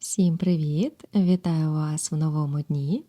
Всім привіт! Вітаю вас в новому дні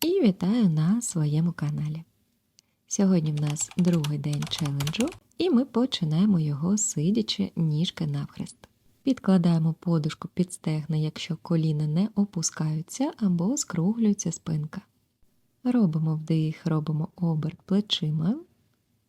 і вітаю на своєму каналі. Сьогодні в нас другий день челенджу, і ми починаємо його сидячи ніжки навхрест. Підкладаємо подушку під стегна, якщо коліна не опускаються або скруглюється спинка. Робимо вдих, робимо оберт плечима.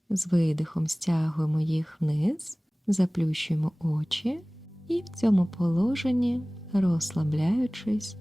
З видихом стягуємо їх вниз, заплющуємо очі і в цьому положенні, розслабляючись,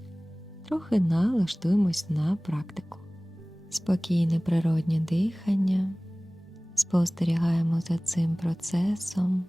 трохи налаштуємось на практику. Спокійне природнє дихання, спостерігаємо за цим процесом.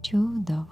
Чудово.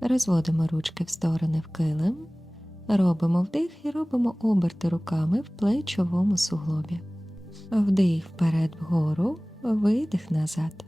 Розводимо ручки в сторони в килим, робимо вдих і робимо оберти руками в плечовому суглобі. Вдих вперед вгору, видих назад.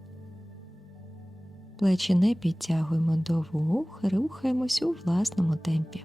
Плечі не підтягуємо до вух, рухаємось у власному темпі.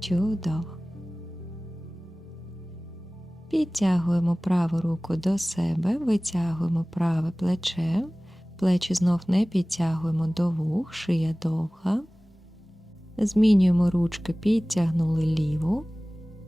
Чудово. Підтягуємо праву руку до себе, витягуємо праве плече, плечі знов не підтягуємо до вух, шия довга. Змінюємо ручки, підтягнули ліву,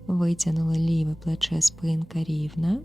витягнули ліве плече, спинка рівна.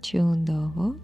Чудово.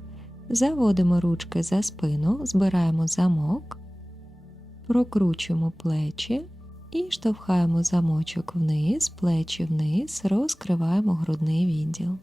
Заводимо ручки за спину, збираємо замок, прокручуємо плечі і штовхаємо замочок вниз, плечі вниз, розкриваємо грудний відділ.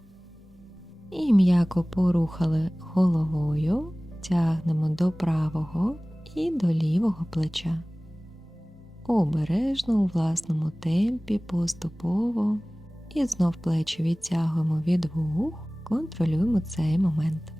І м'яко порухали головою, тягнемо до правого і до лівого плеча. Обережно у власному темпі, поступово, і знов плечі відтягуємо від вух, контролюємо цей момент.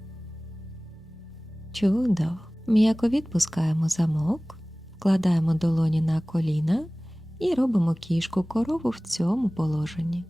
Чудово! М'яко відпускаємо замок, вкладаємо долоні на коліна і робимо кішку корову в цьому положенні.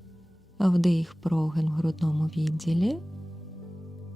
Вдих прогин в грудному відділі,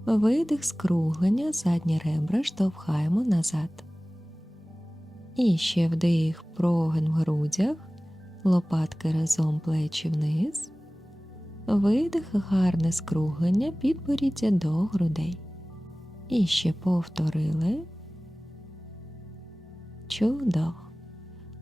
видих скруглення, задні ребра штовхаємо назад. І ще вдих прогин в грудях, лопатки разом плечі вниз, видих гарне скруглення підборіддя до грудей. І ще повторили. Чудово.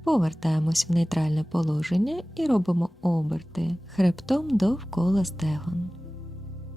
Повертаємось в нейтральне положення і робимо оберти хребтом довкола стегон.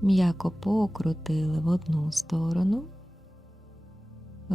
М'яко покрутили в одну сторону,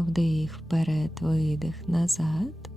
вдих вперед, видих назад.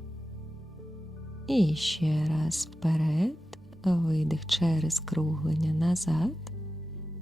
І ще раз вперед, видих через круглення назад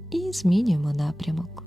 і змінюємо напрямок.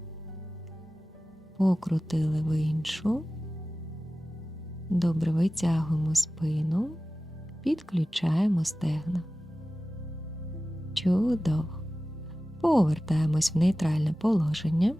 Покрутили в іншу. Добре витягуємо спину, підключаємо стегна. Чудово. Повертаємось в нейтральне положення.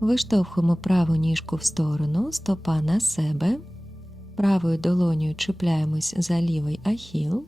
Виштовхуємо праву ніжку в сторону, стопа на себе. Правою долонею чіпляємось за лівий ахіл.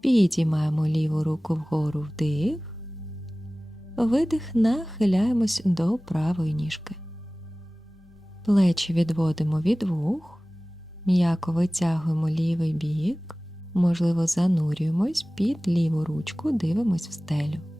Підіймаємо ліву руку вгору вдих. Видих нахиляємось до правої ніжки. Плечі відводимо від вух, м'яко витягуємо лівий бік, можливо, занурюємось під ліву ручку, дивимось в стелю.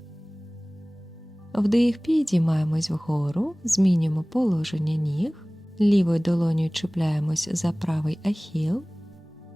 Вдих підіймаємось вгору, змінюємо положення ніг, лівою долонею чіпляємось за правий ахіл,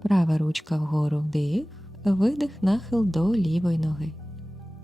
права ручка вгору вдих, видих нахил до лівої ноги,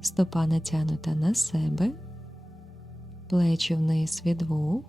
стопа натягнута на себе, плечі вниз від вух.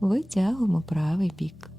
Витягуємо правий бік.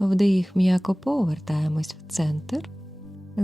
Вдих м'яко повертаємось в центр,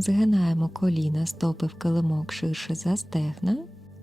згинаємо коліна, стопи в килимок ширше за стегна,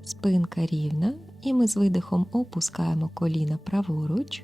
спинка рівна, і ми з видихом опускаємо коліна праворуч,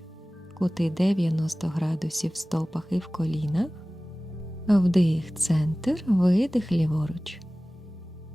кути 90 градусів в стопах і в колінах, вдих центр, видих ліворуч.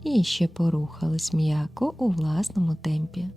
І ще порухались м'яко у власному темпі.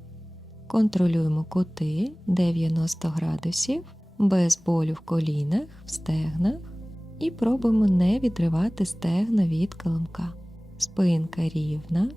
Контролюємо кути 90 градусів без болю в колінах, в стегнах і пробуємо не відривати стегна від килимка. Спинка рівна.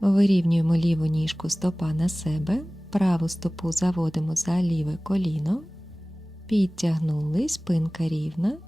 Вирівнюємо ліву ніжку стопа на себе, праву стопу заводимо за ліве коліно, підтягнули, спинка рівна.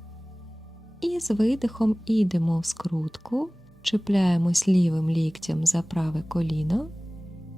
І з видихом ідемо в скрутку, чіпляємось лівим ліктем за праве коліно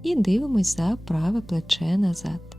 і дивимось за праве плече назад.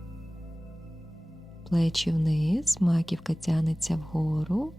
Плечі вниз, маківка тянеться вгору.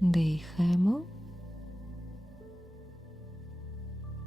Дихаємо.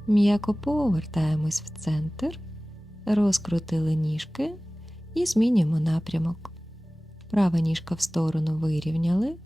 М'яко повертаємось в центр, розкрутили ніжки і змінюємо напрямок. Права ніжка в сторону вирівняли,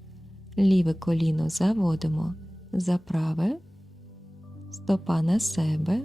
ліве коліно заводимо за праве, стопа на себе,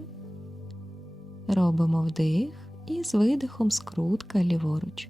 робимо вдих і з видихом скрутка ліворуч.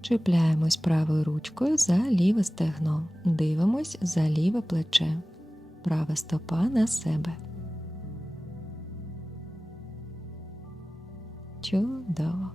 Чіпляємось правою ручкою за ліве стегно, дивимось за ліве плече, права стопа на себе. Чудово.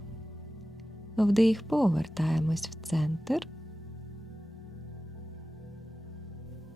Вдих повертаємось в центр.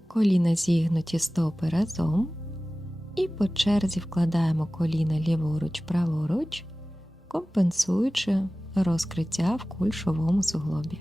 Коліна зігнуті стопи разом. І по черзі вкладаємо коліна ліворуч, праворуч, компенсуючи розкриття в кульшовому суглобі.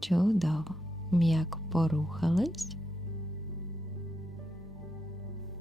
Чудово. М'яко порухались.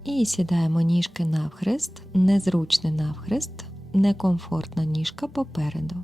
І сідаємо ніжки навхрест, незручний навхрест, некомфортна ніжка попереду.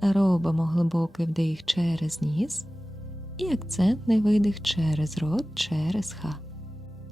Робимо глибокий вдих через ніс і акцентний видих через рот, через ха.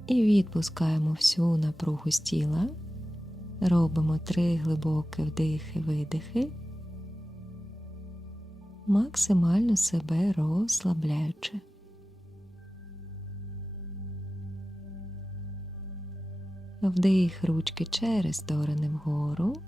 І відпускаємо всю напругу з тіла. Робимо три глибокі вдихи, видихи, максимально себе розслабляючи. Вдих ручки через сторони вгору,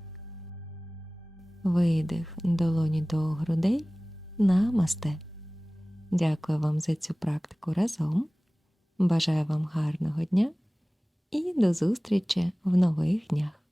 видих долоні до грудей намасте. Дякую вам за цю практику разом. Бажаю вам гарного дня і до зустрічі в нових днях.